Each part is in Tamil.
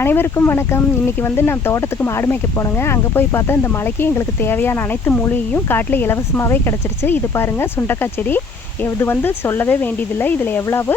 அனைவருக்கும் வணக்கம். இன்றைக்கி வந்து நான் தோட்டத்துக்கு மாடு மேய்க்க போனேங்க. அங்கே போய் பார்த்தா இந்த மலைக்கு எங்களுக்கு தேவையான அனைத்து மூலிகையும் காட்டில் இலவசமாகவே கிடச்சிருச்சு. இது பாருங்கள் சுண்டக்காய் செடி. இது வந்து சொல்லவே வேண்டியதில்லை. இதில் எவ்வளவு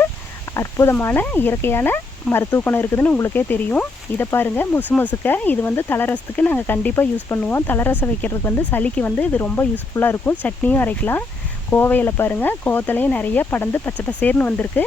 அற்புதமான இயற்கையான மருத்துவ குணம் இருக்குதுன்னு உங்களுக்கே தெரியும். இதை பாருங்கள் முசு முசுக்க. இது வந்து தலரசத்துக்கு நாங்கள் கண்டிப்பாக யூஸ் பண்ணுவோம். தலரசம் வைக்கிறதுக்கு வந்து சளிக்கு வந்து இது ரொம்ப யூஸ்ஃபுல்லாக இருக்கும். சட்னியும் அரைக்கலாம். கோவையில் பாருங்கள் கோவத்துலேயும் நிறைய படந்து பச்சை பசேர்னு வந்திருக்கு.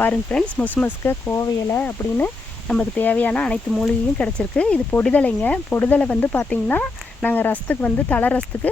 பாருங்கள் ஃப்ரெண்ட்ஸ் முசு முசுக்க கோவையில் அப்படின்னு நமக்கு தேவையான அனைத்து மூலிகையும் கிடச்சிருக்கு. இது பொடிதலைங்க. பொடிதலை வந்து பார்த்திங்கன்னா நாங்கள் ரசத்துக்கு வந்து தலை ரசத்துக்கு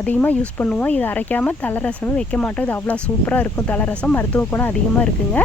அதிகமாக யூஸ் பண்ணுவோம். இது அரைக்காமல் தலை ரசமும் வைக்க மாட்டோம். இது அவ்வளோ சூப்பராக இருக்கும். தலை ரசம் மருத்துவ குணம் அதிகமாக இருக்குங்க.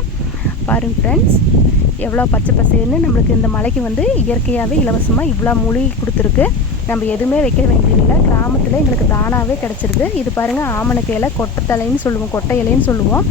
பாருங்கள் ஃப்ரெண்ட்ஸ் எவ்வளோ பச்சை பசேர்னு நம்மளுக்கு இந்த மலைக்கு வந்து இயற்கையாகவே இலவசமாக இவ்வளோ மூலிகை கொடுத்துருக்கு. நம்ம எதுவுமே வைக்க வேண்டியதில்லை. கிராமத்தில் எங்களுக்கு தானாகவே கிடச்சிருது இது பாருங்கள் ஆமணக்கு இலை கொட்டத்தலைன்னு சொல்லுவோம். கொட்டை இலைன்னு சொல்லுவோம்.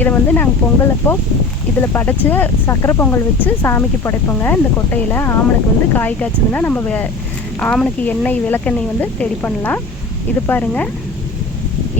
இதை வந்து நாங்கள் பொங்கல் அப்போ இதில் படைச்சி சக்கரை பொங்கல் வச்சு சாமிக்கு படைப்போங்க. இந்த கொட்டையில் ஆமணக்கு வந்து காய் காய்ச்சதுன்னா நம்ம வே ஆமனுக்கு எண்ணெய் விளக்கெண்ணெய் வந்து ரெடி பண்ணலாம். இது பாருங்கள்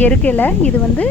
எருக்கையில் இது வந்து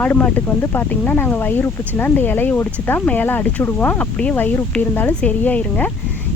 ஆடு மாட்டுக்கு வந்து பார்த்திங்கன்னா நாங்கள் வயிறு உப்புச்சுன்னா இந்த இலையை ஒடிச்சு தான் மேலே அடிச்சுடுவோம். அப்படியே வயிறு உப்பி இருந்தாலும் சரியாயிருங்க.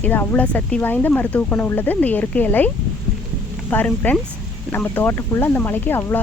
இது அவ்வளோ சக்தி வாய்ந்த மருத்துவ குணம் உள்ளது இந்த எருக்கை இலை. பாருங்க ஃப்ரெண்ட்ஸ் நம்ம தோட்டம் ஃபுல்லாக அந்த மலைக்கு அவ்வளோ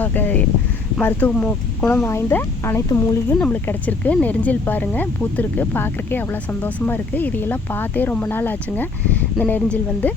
மருத்துவ குணம் வாய்ந்த அனைத்து மூலிகையும் நம்மளுக்கு கிடச்சிருக்கு. நெரிஞ்சில் பாருங்கள் பூத்துருக்கு. பார்க்குறக்கே அவ்வளோ சந்தோஷமாக இருக்குது இதையெல்லாம் பார்த்தே ரொம்ப நாள் ஆச்சுங்க. இந்த நெரிஞ்சில் வந்து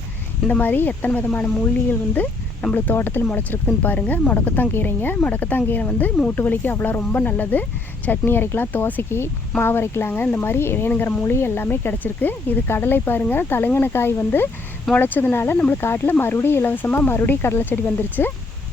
இந்த மாதிரி எத்தனை விதமான மூலிகைகள் வந்து நம்மளுக்கு தோட்டத்தில் முளைச்சிருக்குதுன்னு பாருங்கள் முடக்கத்தாங்கீரைங்க. முடக்கத்தாங்கீரை வந்து மூட்டு வலிக்கு அவ்வளோ ரொம்ப நல்லது. சட்னி அரைக்கலாம் தோசைக்கு மாவு அரைக்கலாங்க. இந்த மாதிரி வேணுங்கிற மூலிகை எல்லாமே கிடச்சிருக்கு. இது கடலை பாருங்கள் தழுங்கின வந்து முளைச்சதுனால நம்மளுக்கு காட்டில் மறுபடியும் இலவசமாக மறுபடியும் கடலை செடி வந்துருச்சு.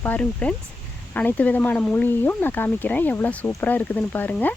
பாருங்கள் ஃப்ரெண்ட்ஸ் அனைத்து விதமான மூலிகையும் நான் காமிக்கிறேன். எவ்வளோ சூப்பராக இருக்குதுன்னு பாருங்கள்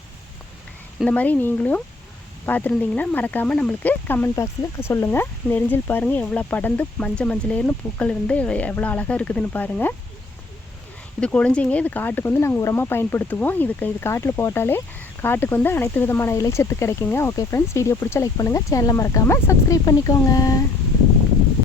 இந்த மாதிரி நீங்களும் பார்த்துருந்தீங்கன்னா மறக்காமல் நம்மளுக்கு கமெண்ட் பாக்ஸில் சொல்லுங்கள் நெரிஞ்சில் பாருங்கள் எவ்வளோ படந்து மஞ்சள் மஞ்சளேர்னு பூக்கள் வந்து எவ்வளோ அழகாக இருக்குதுன்னு பாருங்கள் இது கொழிஞ்சிங்க இது காட்டுக்கு வந்து நாங்கள் உரமாக பயன்படுத்துவோம். இதுக்கு இது காட்டில் போட்டாலே காட்டுக்கு வந்து அனைத்து விதமான இலைச்சத்து கிடைக்குங்க. ஓகே ஃப்ரெண்ட்ஸ் வீடியோ பிடிச்சா லைக் பண்ணுங்கள் சேனலை மறக்காமல் சப்ஸ்கிரைப் பண்ணிக்கோங்க.